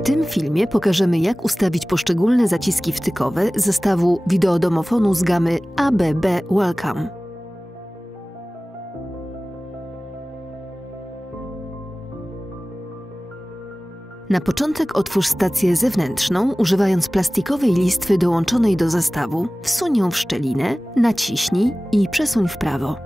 tym filmie pokażemy, jak ustawić poszczególne zaciski wtykowe zestawu wideodomofonu z gamy ABB Welcome. Na początek otwórz stację zewnętrzną, używając plastikowej listwy dołączonej do zestawu. Wsuń ją w szczelinę, naciśnij i przesuń w prawo.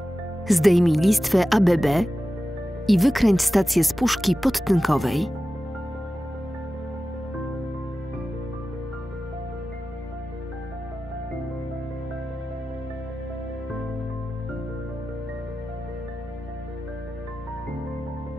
Zdejmij listwę ABB i wykręć stację z puszki podtynkowej.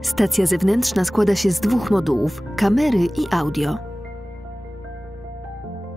Stacja zewnętrzna składa się z dwóch modułów kamery i audio.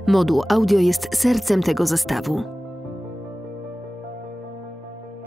Moduł audio jest sercem tego zestawu.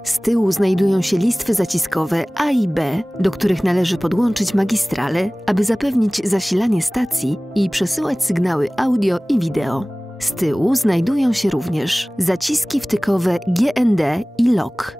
Z tyłu znajdują się listwy zaciskowe A i B, do których należy podłączyć magistrale, aby zapewnić zasilanie stacji i przesyłać sygnały audio i wideo. Z tyłu znajdują się również zaciski wtykowe GND i LOK,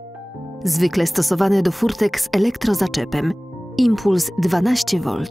zwykle stosowane do furtek z elektrozaczepem impuls 12V.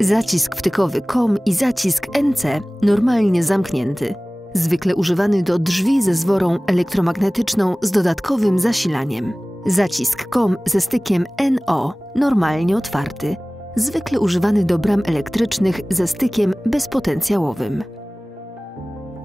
Zacisk wtykowy COM i zacisk NC normalnie zamknięty, zwykle używany do drzwi ze zworą elektromagnetyczną z dodatkowym zasilaniem. Zacisk COM ze stykiem NO normalnie otwarty, zwykle używany do bram elektrycznych ze stykiem bezpotencjałowym.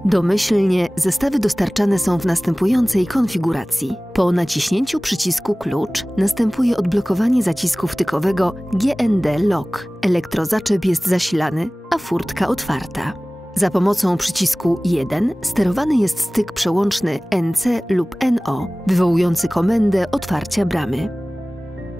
Domyślnie zestawy dostarczane są w następującej konfiguracji. Po naciśnięciu przycisku klucz następuje odblokowanie zacisku wtykowego GND Lock. Elektrozaczep jest zasilany, a furtka otwarta. Za pomocą przycisku 1 sterowany jest styk przełączny NC lub NO, wywołujący komendę otwarcia bramy.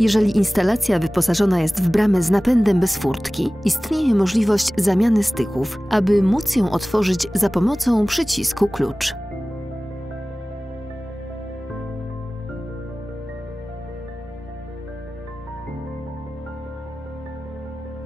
Jeżeli instalacja wyposażona jest w bramę z napędem bez furtki, istnieje możliwość zamiany styków, aby móc ją otworzyć za pomocą przycisku klucz.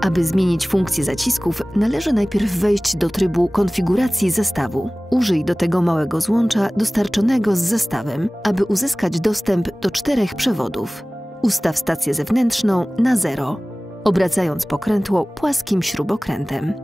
Aby zmienić funkcję zacisków, należy najpierw wejść do trybu konfiguracji zestawu. Użyj do tego małego złącza dostarczonego z zestawem, aby uzyskać dostęp do czterech przewodów. Ustaw stację zewnętrzną na zero, obracając pokrętło płaskim śrubokrętem.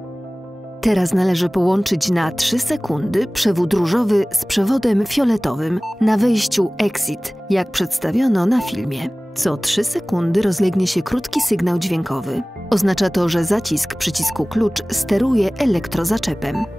Teraz należy połączyć na 3 sekundy przewód różowy z przewodem fioletowym na wejściu exit, jak przedstawiono na filmie. Co 3 sekundy rozlegnie się krótki sygnał dźwiękowy. Oznacza to, że zacisk przycisku klucz steruje elektrozaczepem.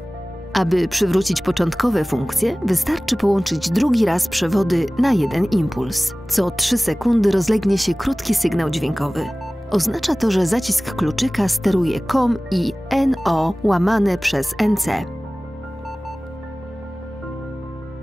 Aby przywrócić początkowe funkcje, wystarczy połączyć drugi raz przewody na jeden impuls. Co 3 sekundy rozlegnie się krótki sygnał dźwiękowy. Oznacza to, że zacisk kluczyka steruje COM i NO łamane przez NC.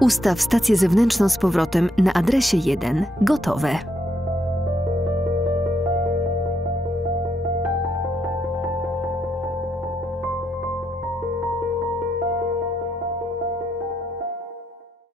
Ustaw stację zewnętrzną z powrotem na adresie 1. Gotowe.